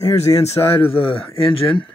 Here's the inside of the engine.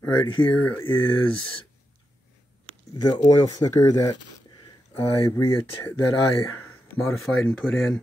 Right here is the oil flicker that I re that I modified and put in.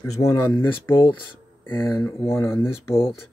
There's one on this bolt and one on this bolt,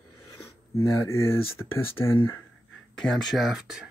and that is the piston camshaft.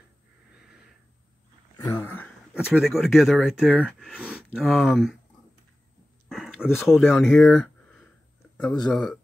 Uh, that's where they go together right there. Um, this hole down here, that was a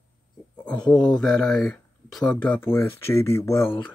a hole that I plugged up with JB Weld.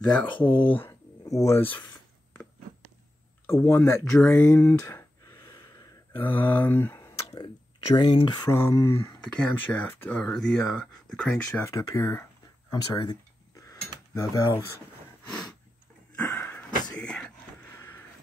That hole was one that drained um, drained from the camshaft or the uh, the crankshaft up here. I'm sorry, the the valves. Let's see.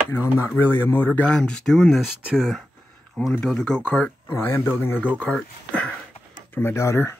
You know, I'm not really a motor guy. I'm just doing this to. I want to build a goat cart, or I am building a goat cart for my daughter.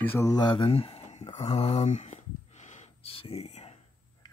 She's 11. Um, let's see.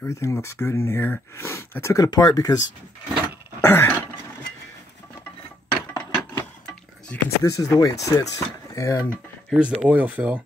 Everything looks good in here. I took it apart because as you can see, this is the way it sits. And here's the oil fill.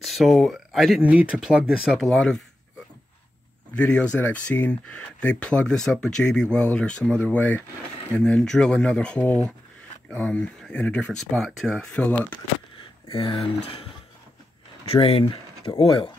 So I didn't need to plug this up. A lot of videos that I've seen, they plug this up with JB Weld or some other way and then drill another hole um, in a different spot to fill up. And drain the oil.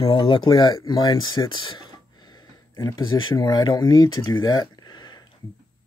Well, luckily I, mine sits in a position where I don't need to do that.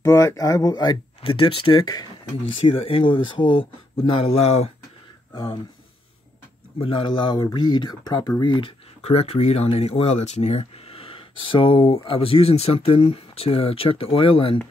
But I will, I the dipstick, you see the angle of this hole would not allow, um, would not allow a read, a proper read, correct read on any oil that's in here. So I was using something to check the oil and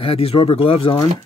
I had these rubber gloves on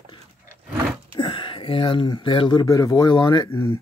and they had a little bit of oil on it and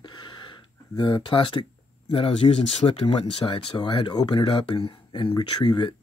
the plastic that I was using slipped and went inside, so I had to open it up and, and retrieve it.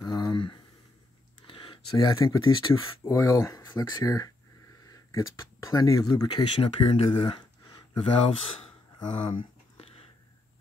Um, so yeah, I think with these two oil flicks here, gets plenty of lubrication up here into the, the valves. Um,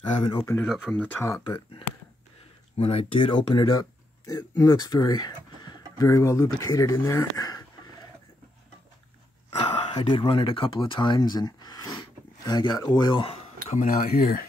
I haven't opened it up from the top, but when I did open it up, it looks very, very well lubricated in there. I did run it a couple of times and I got oil coming out here,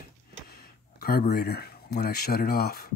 carburetor, when I shut it off.